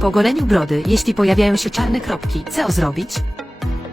Po goleniu brody, jeśli pojawiają się czarne kropki, co zrobić?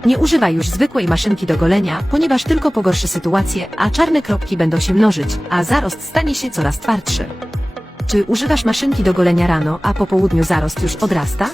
Nie używaj już zwykłej maszynki do golenia, ponieważ tylko pogorszy sytuację, a czarne kropki będą się mnożyć, a zarost stanie się coraz twardszy. Czy używasz maszynki do golenia rano, a po południu zarost już odrasta?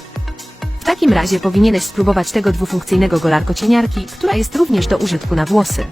W takim razie powinieneś spróbować tego dwufunkcyjnego golarko-cieniarki, która jest również do użytku na włosy.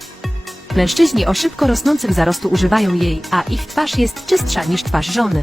Mężczyźni o szybko rosnącym zarostu używają jej, a ich twarz jest czystsza niż twarz żony.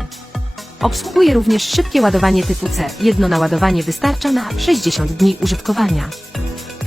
Obsługuje również szybkie ładowanie typu C. Jedno naładowanie wystarcza na 60 dni użytkowania.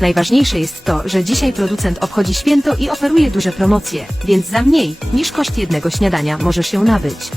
Najważniejsze jest to, że dzisiaj producent obchodzi święto i oferuje duże promocje, więc za mniej niż koszt jednego śniadania możesz ją nabyć.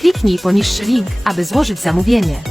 Kliknij poniższy link, aby złożyć zamówienie.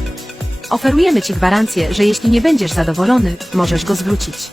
Oferujemy Ci gwarancję, że jeśli nie będziesz zadowolony, możesz go zwrócić.